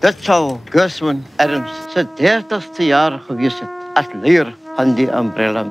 Dit sou Gusman Adams se 30ste jaar gewees het as leier van die Umbrella.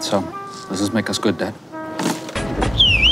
So, this is make us good, Dad.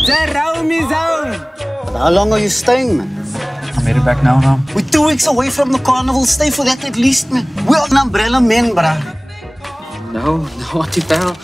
Jerome is home. How long are you staying, man? I made it back now, now. We're two weeks away from the carnival. Stay for that at least, man. We're an umbrella men, bruh. No, no, Auntie Val.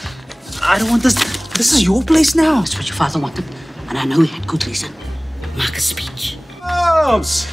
I don't want this. This is your place now. That's what your father wanted, and I know he had good reason. Make a speech. Arms!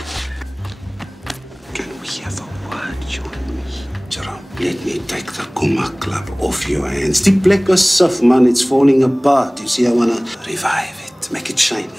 Can we have a word, you and me? Jerome, let me take the Kuma Club off your hands. The black soft, man, it's falling apart. You see, I want to revive it, make it shine.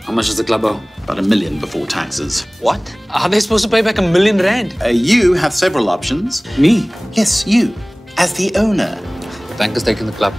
How much is the club owe? About a million before taxes. What? Are they supposed to pay back a million rand? Uh, you have several options. Me? Yes, you, as the owner. The bank has taken the club.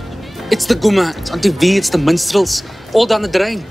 It's the Guma, it's Auntie V, it's the minstrels. All down the drain.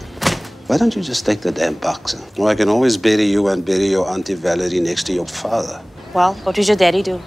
Why don't you just take the damn boxer? Or I can always bury you and bury your Auntie Valerie next to your father. Well, what did your daddy do?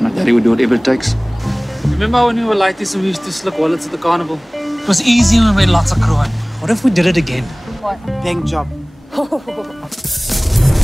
My daddy would do whatever it takes. Remember when we were like this and we used to slick wallets at the carnival? It was easy and we made lots of crowing. What if we did it again? What? Bank job.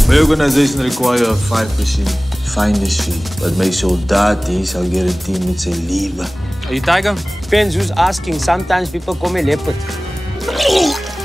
My organization require a 5% finder's fee. But my soldati sal guarantee met sy lewe. Are you Tiger? Depends who's asking. Sometimes people call me leopard.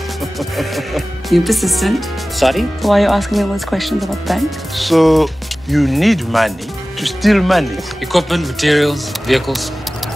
You persistent? Sorry? Why are you asking me all those questions about the bank? So you need money to steal money. Equipment, materials, vehicles.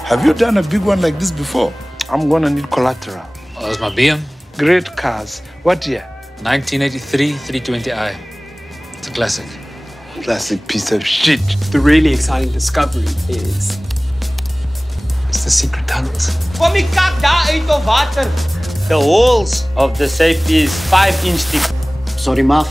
Have you done a big one like this before? I'm gonna need collateral. Oh, that's my BM. Great cars. What year? 1983 320i. It's a classic. Classic piece of shit. The really exciting discovery is it's the secret tunnels. Kom die kak daar uit water. The walls of the safe is five inch thick. Sorry, Marv.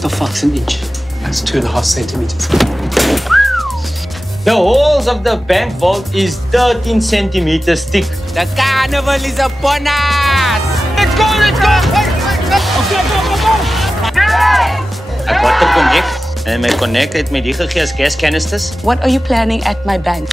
The fuck's an inch? That's two and a half centimeters. The walls of the bank vault is 13 centimeters thick. The carnival is upon us! Let's go, let's go! Okay, go, go, go! Ek wat 'n connect en my connect het my die gegee as gas canisters. What are you planning at my bank?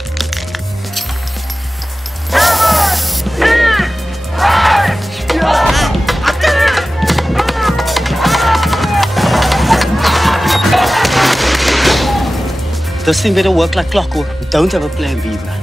This thing better work like clockwork. We don't have a plan B, bruh.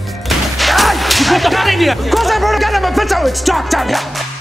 Get the gun in here! Cause I brought a gun in my pizza! It's dark down here!